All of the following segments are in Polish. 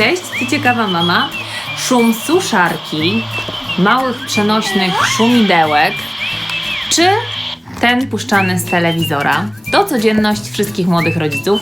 Cześć, tu ciekawa mama. Szum suszarki, małych przenośnych szumidełek, czy ten puszczany z telewizora to codzienność wszystkich młodych rodziców,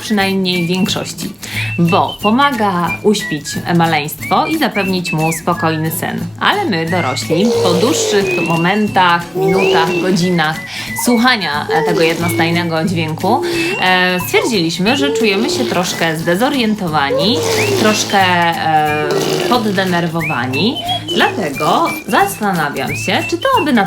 przynajmniej większości, bo pomaga uśpić maleństwo i zapewnić mu spokojny sen. Ale my, dorośli, po dłuższych momentach, minutach, godzinach słuchania tego jednostajnego dźwięku, e, stwierdziliśmy, że czujemy się troszkę zdezorientowani, troszkę e, poddenerwowani. Dlatego zastanawiam się, czy to aby na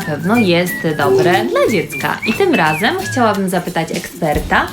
pewno jest dobre dla dziecka. I tym razem chciałabym zapytać eksperta,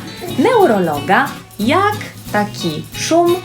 neurologa, jak taki szum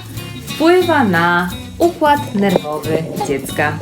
wpływa na układ nerwowy dziecka.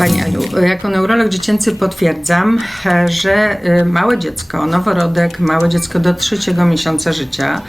Pani Aniu, jako neurolog dziecięcy potwierdzam, e, że e, małe dziecko, noworodek, małe dziecko do trzeciego miesiąca życia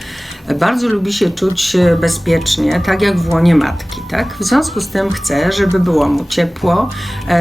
bardzo lubi się czuć e, bezpiecznie, tak jak w łonie matki. Tak? W związku z tym chce, żeby było mu ciepło,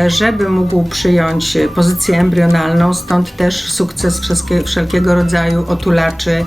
żeby mógł przyjąć pozycję embrionalną, stąd też sukces wszelkiego rodzaju otulaczy,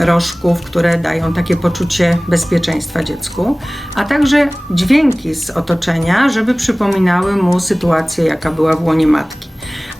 rożków, które dają takie poczucie bezpieczeństwa dziecku, a także dźwięki z otoczenia, żeby przypominały przypominały mu sytuację, jaka była w łonie matki.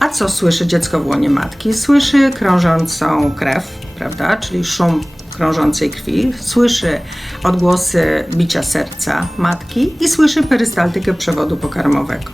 A co słyszy dziecko w łonie matki? Słyszy krążącą krew, prawda, czyli szum krążącej krwi, słyszy odgłosy bicia serca matki i słyszy perystaltykę przewodu pokarmowego.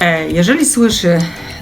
E, jeżeli słyszy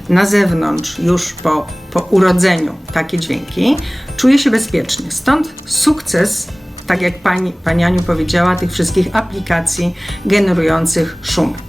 na zewnątrz już po, po urodzeniu takie dźwięki, czuje się bezpiecznie. Stąd sukces, tak jak pani, pani Aniu powiedziała, tych wszystkich aplikacji generujących szumy.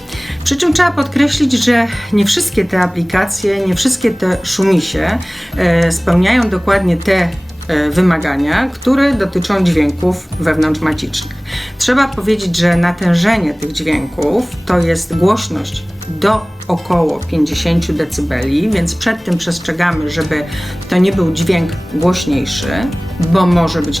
Przy czym trzeba podkreślić, że nie wszystkie te aplikacje, nie wszystkie te szumisie e, spełniają dokładnie te e, wymagania, które dotyczą dźwięków wewnątrzmacicznych. Trzeba powiedzieć, że natężenie tych dźwięków to jest głośność do około 50 dB, więc przed tym przestrzegamy, żeby to nie był dźwięk głośniejszy, bo może być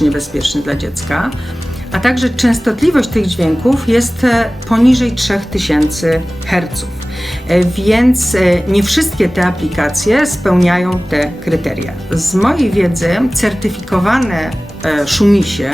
niebezpieczny dla dziecka a także częstotliwość tych dźwięków jest e, poniżej 3000 Hz. E, więc e, nie wszystkie te aplikacje spełniają te kryteria. Z mojej wiedzy certyfikowane szumisie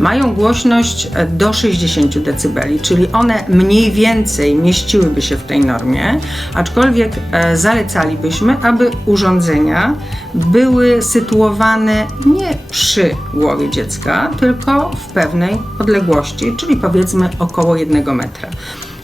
mają głośność do 60 dB, czyli one mniej więcej mieściłyby się w tej normie, aczkolwiek zalecalibyśmy, aby urządzenia były sytuowane nie przy głowie dziecka, tylko w pewnej odległości, czyli powiedzmy około 1 metra.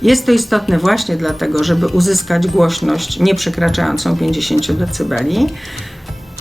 Jest to istotne właśnie dlatego, żeby uzyskać głośność nie przekraczającą 50 dB,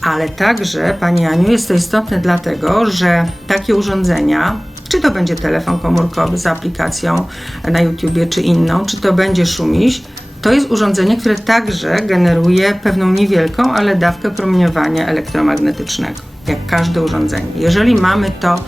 ale także, Pani Aniu, jest to istotne dlatego, że takie urządzenia czy to będzie telefon komórkowy z aplikacją na YouTubie, czy inną, czy to będzie szumiś, to jest urządzenie, które także generuje pewną niewielką, ale dawkę promieniowania elektromagnetycznego, jak każde urządzenie. Jeżeli mamy to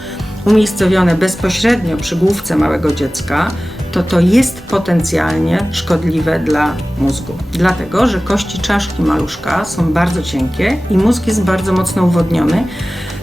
umiejscowione bezpośrednio przy główce małego dziecka, to to jest potencjalnie szkodliwe dla mózgu. Dlatego, że kości czaszki maluszka są bardzo cienkie i mózg jest bardzo mocno uwodniony,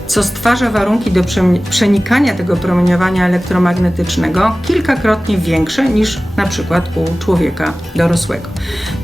co stwarza warunki do przenikania tego promieniowania elektromagnetycznego kilkakrotnie większe niż na przykład u człowieka dorosłego.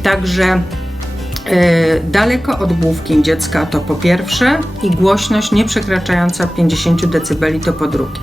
Także daleko od główki dziecka to po pierwsze i głośność nie przekraczająca 50 dB to po drugie.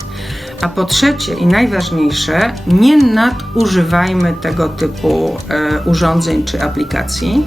A po trzecie i najważniejsze, nie nadużywajmy tego typu yy, urządzeń czy aplikacji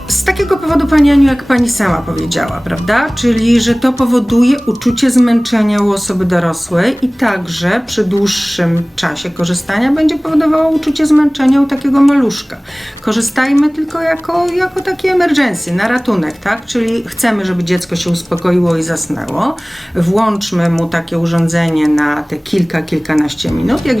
z takiego powodu, Pani Aniu, jak Pani sama powiedziała, prawda? Czyli, że to powoduje uczucie zmęczenia u osoby dorosłej i także przy dłuższym czasie korzystania będzie powodowało uczucie zmęczenia u takiego maluszka. Korzystajmy tylko jako, jako takie emergency, na ratunek, tak? Czyli chcemy, żeby dziecko się uspokoiło i zasnęło. Włączmy mu takie urządzenie na te kilka, kilkanaście minut. Jak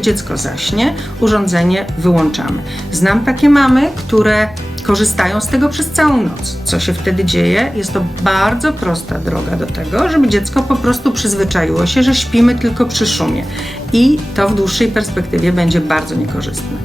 dziecko zaśnie, urządzenie wyłączamy. Znam takie mamy, które korzystają z tego przez całą noc. Co się wtedy dzieje? Jest to bardzo prosta droga do tego, żeby dziecko po prostu przyzwyczaiło się, że śpimy tylko przy szumie. I to w dłuższej perspektywie będzie bardzo niekorzystne.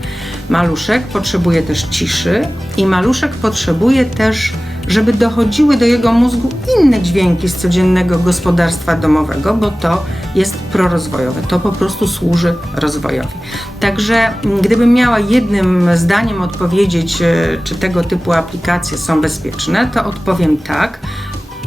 Maluszek potrzebuje też ciszy i maluszek potrzebuje też żeby dochodziły do jego mózgu inne dźwięki z codziennego gospodarstwa domowego, bo to jest prorozwojowe. To po prostu służy rozwojowi. Także mm, gdybym miała jednym zdaniem odpowiedzieć, e, czy tego typu aplikacje są bezpieczne, to odpowiem tak,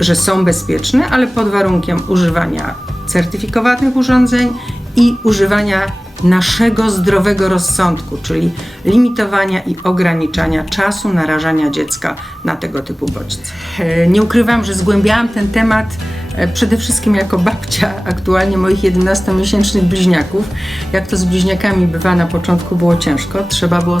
że są bezpieczne, ale pod warunkiem używania certyfikowanych urządzeń i używania naszego zdrowego rozsądku, czyli limitowania i ograniczania czasu narażania dziecka na tego typu bodźce. E, Nie ukrywam, że zgłębiałam ten temat e, przede wszystkim jako babcia aktualnie moich 11-miesięcznych bliźniaków. Jak to z bliźniakami bywa, na początku było ciężko, trzeba było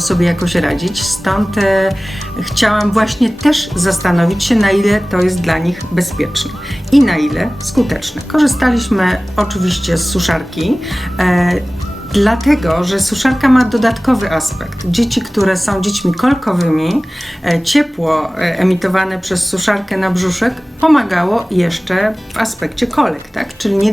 sobie jakoś radzić. Stąd e, chciałam właśnie też zastanowić się, na ile to jest dla nich bezpieczne i na ile skuteczne. Korzystaliśmy oczywiście z suszarki. E, Dlatego, że suszarka ma dodatkowy aspekt. Dzieci, które są dziećmi kolkowymi, e, ciepło e, emitowane przez suszarkę na brzuszek pomagało jeszcze w aspekcie kolek, tak? Czyli nie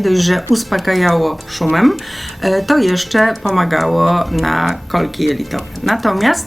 dość, że uspokajało szumem, e, to jeszcze pomagało na kolki jelitowe. Natomiast,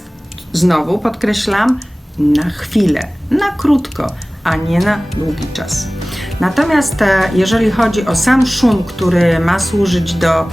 znowu podkreślam, na chwilę, na krótko, a nie na długi czas. Natomiast e, jeżeli chodzi o sam szum, który ma służyć do e,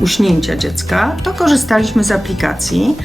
uśnięcia dziecka, to korzystaliśmy z aplikacji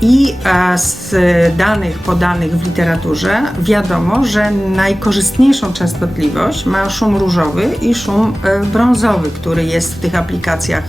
i e, z danych podanych w literaturze wiadomo, że najkorzystniejszą częstotliwość ma szum różowy i szum brązowy, który jest w tych aplikacjach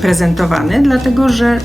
prezentowany, dlatego że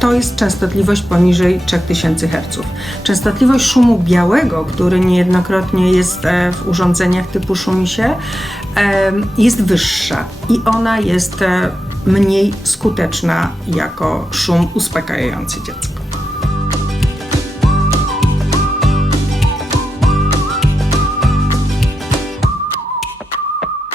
to jest częstotliwość poniżej 3000 Hz. Częstotliwość szumu białego, który niejednokrotnie jest e, w urządzeniach typu szumisie, jest wyższa i ona jest e, mniej skuteczna jako szum uspokajający dziecko.